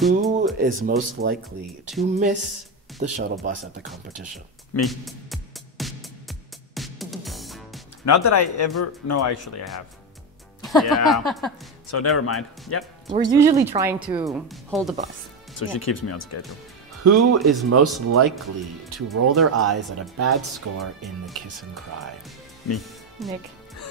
Who is most likely to miss the shuttle bus at the competition? Me. Not that I ever. No, actually, I have. Yeah. so never mind. Yep. We're usually trying to hold the bus. So she keeps me on schedule. Who is most likely to roll their eyes at a bad score in the kiss and cry? Me. Nik.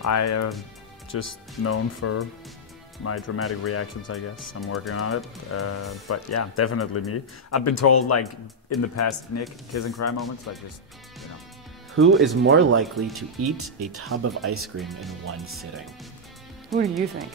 I am just known for my dramatic reactions, I guess. I'm working on it. Uh, but yeah, definitely me. I've been told, like, in the past, Nik, kiss and cry moments, like, just, you know. Who is more likely to eat a tub of ice cream in one sitting? Who do you think?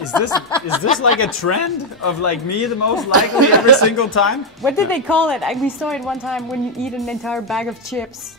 Is this is this like a trend of like me the most likely every single time? What did they call it? I, we saw it one time when you eat an entire bag of chips.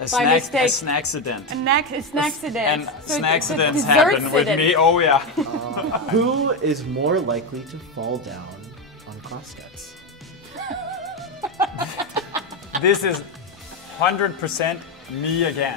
A By snack, mistake. a snack accident. A snack, a snack accident. And So snackcidents happen with me. Oh yeah. Uh, Who is more likely to fall down on crosscuts? this is 100% me again.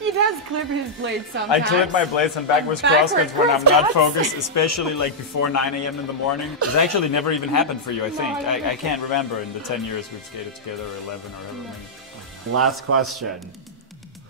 He does clip his blades sometimes. I clip my blades on backwards Backward crosscuts when I'm not focused, especially like before 9 a.m. in the morning. It's actually never even happened for you, I think. I, I can't remember in the 10 years we've skated together, or 11 or however many. Last question.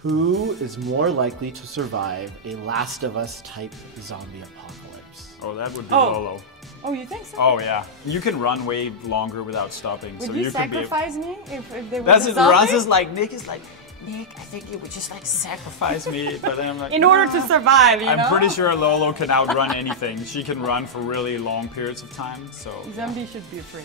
Who is more likely to survive a Last of Us type zombie apocalypse? Oh, that would be Oh. Lolo. Oh, you think so? Oh yeah, you can run way longer without stopping. Would so you, you could be. sacrifice me if, if there was That's a it. zombie? Russ is like Nik is like Nik. I think you would just like sacrifice me, but then I'm like. In order to survive, you I'm know? pretty sure Lolo can outrun anything. She can run for really long periods of time. So Zombie should be afraid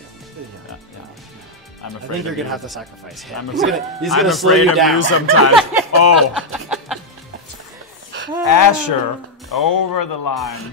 of me. yeah, yeah. I'm afraid. I afraid think you're gonna you. have to sacrifice him. I'm he's afraid, gonna, he's I'm slow afraid you of down. you sometimes. oh, Asher, over the line.